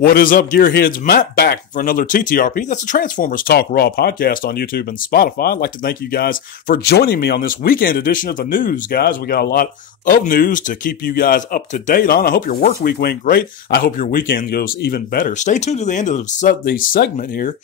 What is up, Gearheads? Matt back for another TTRP. That's a Transformers Talk Raw podcast on YouTube and Spotify. I'd like to thank you guys for joining me on this weekend edition of the news, guys. We got a lot of news to keep you guys up to date on. I hope your work week went great. I hope your weekend goes even better. Stay tuned to the end of the segment here.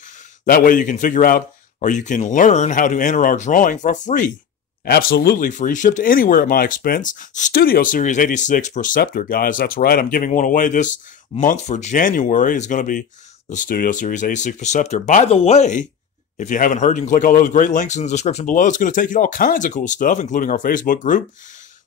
That way you can figure out or you can learn how to enter our drawing for free. Absolutely free, shipped anywhere at my expense. Studio Series 86 Perceptor, guys. That's right. I'm giving one away this month for January is going to be the Studio Series 86 Perceptor. By the way, if you haven't heard, you can click all those great links in the description below. It's going to take you to all kinds of cool stuff, including our Facebook group,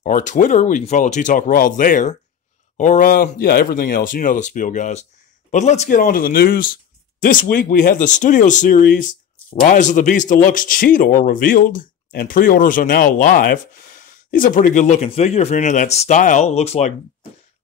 our Twitter. We can follow T Talk Raw there, or uh, yeah, everything else. You know the spiel, guys. But let's get on to the news. This week we have the Studio Series Rise of the Beast Deluxe Cheetor revealed, and pre-orders are now live. He's a pretty good looking figure if you're into that style. It looks like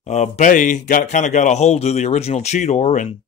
uh, Bay got kind of got a hold of the original Cheetor, and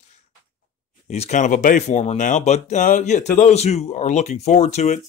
he's kind of a Bay former now. But uh, yeah, to those who are looking forward to it,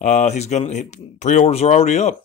uh, he's going to pre-orders are already up.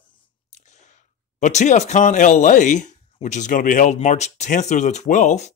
But TFCon LA, which is going to be held March 10th or the 12th,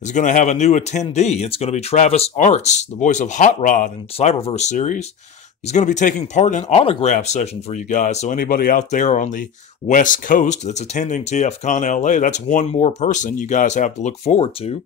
is going to have a new attendee. It's going to be Travis Arts, the voice of Hot Rod in Cyberverse series. He's going to be taking part in an autograph session for you guys. So anybody out there on the West Coast that's attending TFCon LA, that's one more person you guys have to look forward to.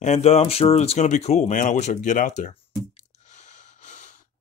And uh, I'm sure it's going to be cool, man. I wish I could get out there.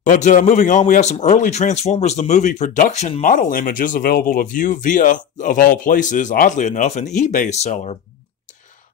But uh, moving on, we have some early Transformers the movie production model images available to view via, of all places, oddly enough, an eBay seller.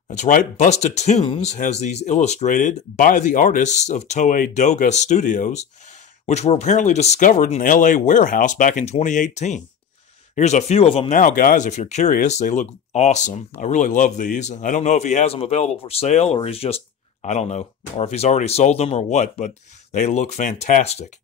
That's right, Busta Tunes has these illustrated by the artists of Toei Doga Studios which were apparently discovered in LA warehouse back in 2018. Here's a few of them now, guys. If you're curious, they look awesome. I really love these. I don't know if he has them available for sale or he's just, I don't know, or if he's already sold them or what, but they look fantastic.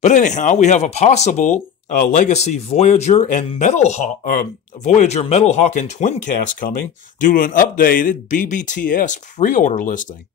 But anyhow, we have a possible uh, Legacy Voyager and Metal Hawk, uh, Voyager Metal Hawk and Twin Cast coming due to an updated BBTS pre-order listing.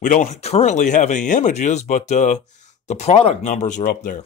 We don't currently have any images, but uh, the product numbers are up there.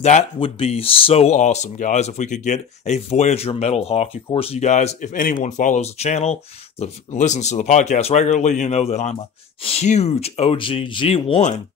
That would be so awesome, guys, if we could get a Voyager Metal Hawk. Of course, you guys, if anyone follows the channel, the, listens to the podcast regularly, you know that I'm a huge OG G1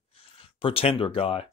pretender guy.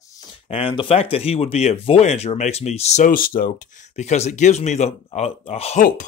And the fact that he would be a Voyager makes me so stoked because it gives me the a, a hope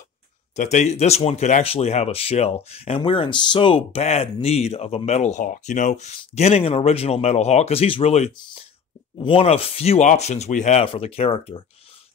that they this one could actually have a shell. And we're in so bad need of a metal hawk you know getting an original metal hawk because he's really one of few options we have for the character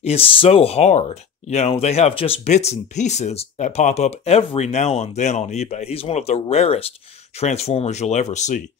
is so hard. You know they have just bits and pieces that pop up every now and then on ebay. He's one of the rarest transformers you'll ever see.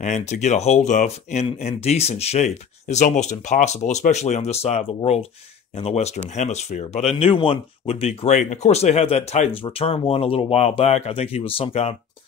And to get a hold of in in decent shape is almost impossible especially on this side of the world in the Western Hemisphere. But a new one would be great. And of course, they had that Titans Return one a little while back. I think he was some kind of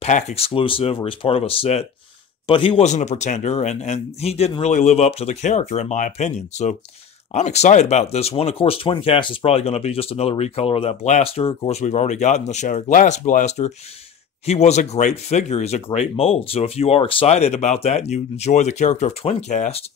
pack exclusive or he's part of a set. But he wasn't a pretender, and, and he didn't really live up to the character, in my opinion. So I'm excited about this one. Of course, Twin Cast is probably going to be just another recolor of that blaster. Of course, we've already gotten the Shattered Glass blaster. He was a great figure. He's a great mold. So if you are excited about that and you enjoy the character of Twin Cast,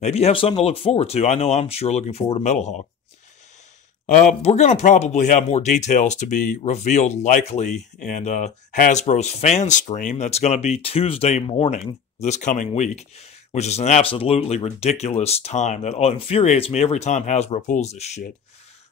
maybe you have something to look forward to. I know I'm sure looking forward to Metal Hawk. Uh, we're going to probably have more details to be revealed likely in uh, Hasbro's fan stream. That's going to be Tuesday morning this coming week, which is an absolutely ridiculous time that infuriates me every time Hasbro pulls this shit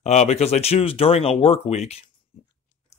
uh, because they choose during a work week.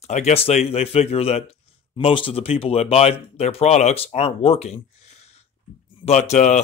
I guess they, they figure that most of the people that buy their products aren't working. But uh,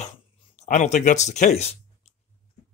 I don't think that's the case,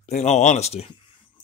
in all honesty.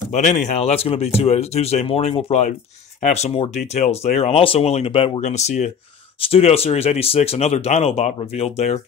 But anyhow, that's going to be Tuesday morning. We'll probably have some more details there. I'm also willing to bet we're going to see a Studio Series 86, another Dinobot revealed there.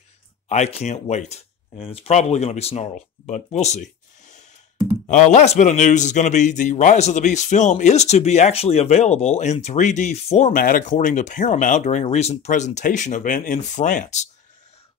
I can't wait. And it's probably going to be Snarl, but we'll see. Uh, last bit of news is going to be the Rise of the Beast film is to be actually available in 3D format, according to Paramount, during a recent presentation event in France.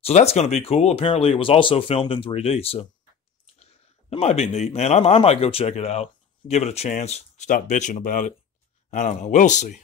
So that's going to be cool. Apparently, it was also filmed in 3D. So it might be neat, man. I, I might go check it out, give it a chance, stop bitching about it. I don't know. We'll see.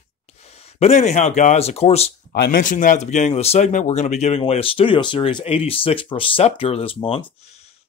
But anyhow, guys, of course, I mentioned that at the beginning of the segment. We're going to be giving away a Studio Series 86 Perceptor this month.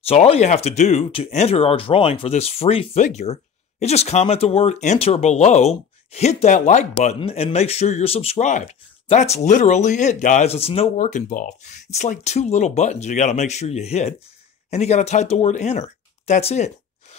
So all you have to do to enter our drawing for this free figure is just comment the word enter below, hit that like button, and make sure you're subscribed. That's literally it, guys. It's no work involved. It's like two little buttons you got to make sure you hit, and you got to type the word enter. That's it.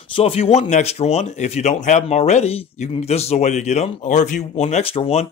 So if you want an extra one, if you don't have them already, you can. This is the way to get them. Or if you want an extra one,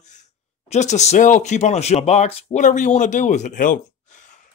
just to sell, keep on a box, whatever you want to do with it. Hell,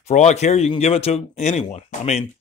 for all I care, you can give it to anyone. I mean,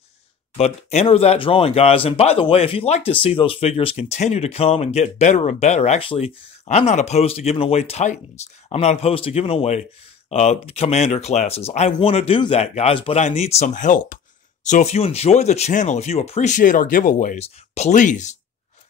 but enter that drawing, guys. And by the way, if you'd like to see those figures continue to come and get better and better, actually, I'm not opposed to giving away Titans. I'm not opposed to giving away uh, commander classes. I want to do that, guys, but I need some help. So if you enjoy the channel, if you appreciate our giveaways, please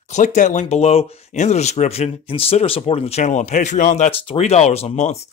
click that link below in the description. Consider supporting the channel on Patreon. That's $3 a month,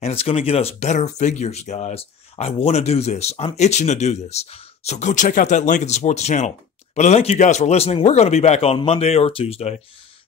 and it's going to get us better figures, guys. I want to do this. I'm itching to do this. So go check out that link and support the channel. But I thank you guys for listening. We're going to be back on Monday or Tuesday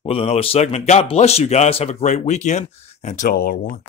with another segment. God bless you guys. Have a great weekend. And tell all are one.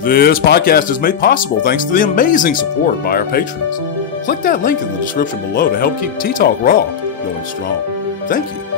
This podcast is made possible thanks to the amazing support by our patrons. Click that link in the description below to help keep T Talk Raw going strong. Thank you.